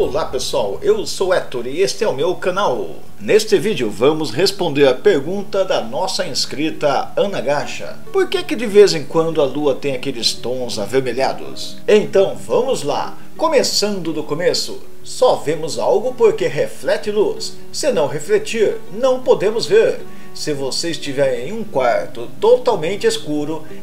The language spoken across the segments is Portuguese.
Olá pessoal, eu sou Héctor e este é o meu canal. Neste vídeo vamos responder a pergunta da nossa inscrita Ana Gacha. Por que que de vez em quando a lua tem aqueles tons avermelhados? Então vamos lá, começando do começo. Só vemos algo porque reflete luz. Se não refletir, não podemos ver. Se você estiver em um quarto totalmente escuro,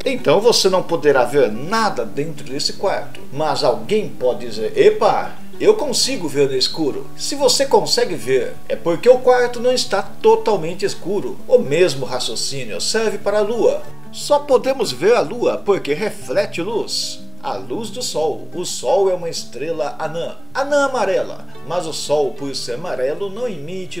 então você não poderá ver nada dentro desse quarto. Mas alguém pode dizer, epa, eu consigo ver no escuro. Se você consegue ver, é porque o quarto não está totalmente escuro. O mesmo raciocínio serve para a lua. Só podemos ver a lua porque reflete luz a luz do Sol. O Sol é uma estrela anã, anã amarela, mas o Sol, por ser amarelo, não emite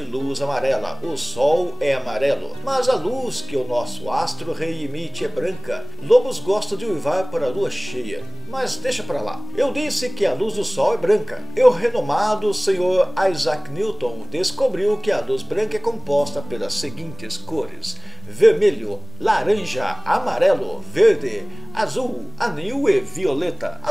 luz amarela. O Sol é amarelo, mas a luz que o nosso astro rei emite é branca. Lobos gostam de uivar para a lua cheia, mas deixa para lá. Eu disse que a luz do Sol é branca. E o renomado senhor Isaac Newton descobriu que a luz branca é composta pelas seguintes cores: vermelho, laranja, amarelo, verde, azul, anil e violeta. A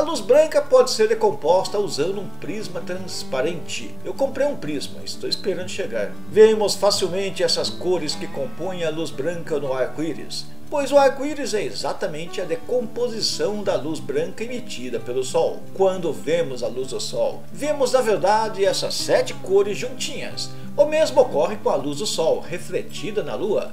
luz branca pode ser decomposta usando um prisma transparente. Eu comprei um prisma, estou esperando chegar. Vemos facilmente essas cores que compõem a luz branca no arco-íris pois o arco-íris é exatamente a decomposição da luz branca emitida pelo Sol. Quando vemos a luz do Sol, vemos na verdade essas sete cores juntinhas. O mesmo ocorre com a luz do Sol refletida na Lua.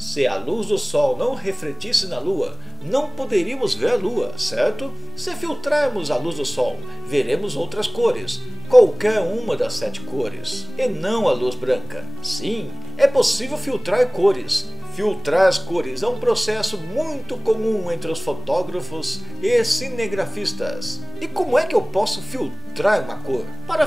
Se a luz do Sol não refletisse na Lua, não poderíamos ver a Lua, certo? Se filtrarmos a luz do Sol, veremos outras cores, qualquer uma das sete cores, e não a luz branca. Sim, é possível filtrar cores, Filtrar as cores é um processo muito comum entre os fotógrafos e cinegrafistas. E como é que eu posso filtrar uma cor? Para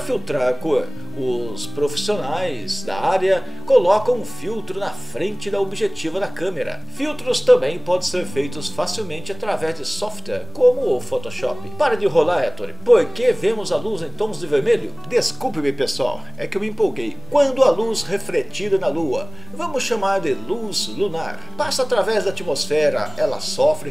filtrar a cor, os profissionais da área colocam um filtro na frente da objetiva da câmera. Filtros também podem ser feitos facilmente através de software como o Photoshop. Para de rolar, Héctor. Por que vemos a luz em tons de vermelho? Desculpe-me, pessoal, é que eu me empolguei. Quando a luz refletida na Lua, vamos chamar de luz lunar, passa através da atmosfera, ela sofre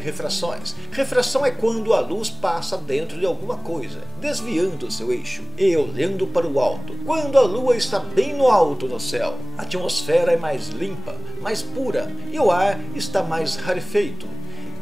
refrações. Refração é quando a luz passa dentro de alguma coisa, desviando seu eixo e olhando para o alto. Quando a lua está bem no alto no céu, a atmosfera é mais limpa, mais pura e o ar está mais rarefeito.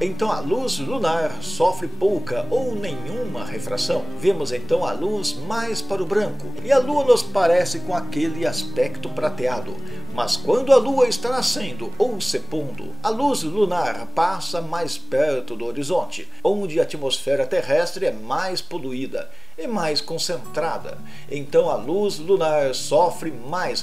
Então a luz lunar sofre pouca ou nenhuma refração. Vemos então a luz mais para o branco e a lua nos parece com aquele aspecto prateado. Mas quando a lua está nascendo ou se pondo, a luz lunar passa mais perto do horizonte, onde a atmosfera terrestre é mais poluída e mais concentrada. Então a luz lunar sofre mais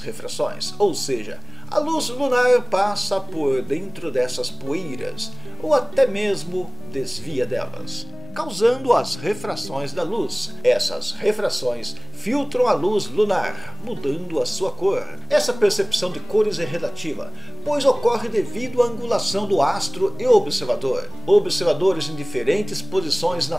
refrações, ou seja, a luz lunar passa por dentro dessas poeiras, ou até mesmo desvia delas causando as refrações da luz. Essas refrações filtram a luz lunar, mudando a sua cor. Essa percepção de cores é relativa, pois ocorre devido à angulação do astro e observador. Observadores em diferentes posições na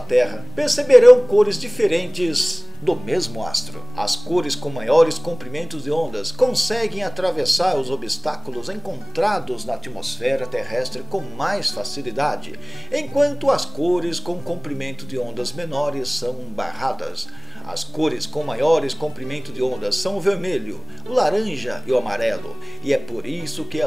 Terra perceberão cores diferentes do mesmo astro. As cores com maiores comprimentos de ondas conseguem atravessar os obstáculos encontrados na atmosfera terrestre com mais facilidade, enquanto as cores com comprimento de ondas menores são barradas. As cores com maiores comprimentos de ondas são o vermelho, o laranja e o amarelo, e é por isso que a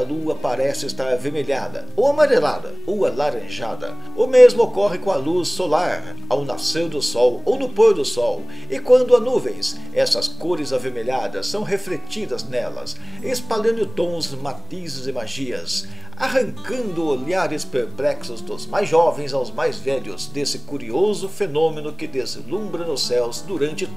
lua parece estar avermelhada, ou amarelada, ou alaranjada. O mesmo ocorre com a luz solar, ao nascer do sol ou no pôr do sol, e quando há nuvens, essas cores avermelhadas são refletidas nelas, espalhando tons, matizes e magias arrancando olhares perplexos dos mais jovens aos mais velhos desse curioso fenômeno que deslumbra nos céus durante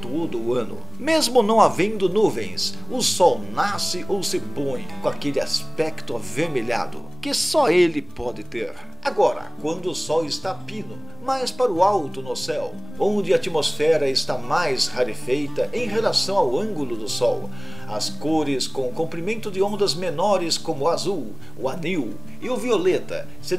todo o ano. Mesmo não havendo nuvens, o sol nasce ou se põe com aquele aspecto avermelhado que só ele pode ter. Agora, quando o Sol está pino, mais para o alto no céu, onde a atmosfera está mais rarefeita em relação ao ângulo do Sol, as cores com comprimento de ondas menores como o azul, o anil e o violeta se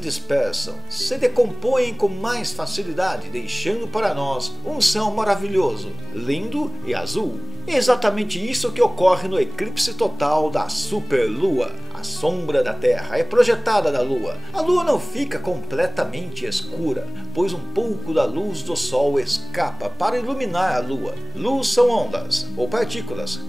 dispersam, se decompõem com mais facilidade, deixando para nós um céu maravilhoso, lindo e azul. Exatamente isso que ocorre no eclipse total da superlua sombra da Terra é projetada da Lua. A Lua não fica completamente escura, pois um pouco da luz do Sol escapa para iluminar a Lua. Luz são ondas, ou partículas,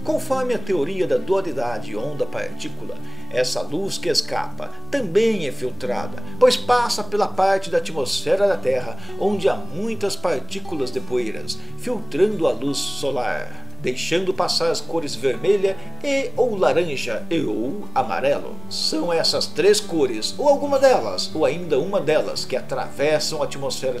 conforme a teoria da dualidade onda-partícula. Essa luz que escapa também é filtrada, pois passa pela parte da atmosfera da Terra onde há muitas partículas de poeiras, filtrando a luz solar deixando passar as cores vermelha e ou laranja e ou amarelo. São essas três cores, ou alguma delas, ou ainda uma delas, que atravessam a atmosfera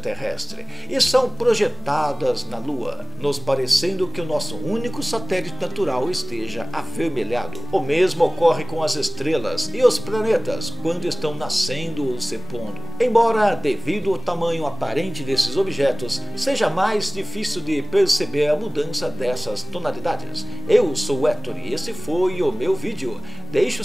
terrestre e são projetadas na Lua, nos parecendo que o nosso único satélite natural esteja avermelhado. O mesmo ocorre com as estrelas e os planetas quando estão nascendo ou se pondo. Embora, devido ao tamanho aparente desses objetos, seja mais difícil de perceber a mudança dessas tonalidades. Eu sou o Hector e esse foi o meu vídeo. Deixe o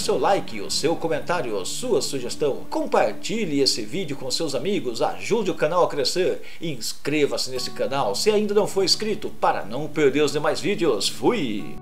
seu like, o seu comentário, sua sugestão. Compartilhe esse vídeo com seus amigos, ajude o canal a crescer. Inscreva-se nesse canal se ainda não for inscrito para não perder os demais vídeos. Fui!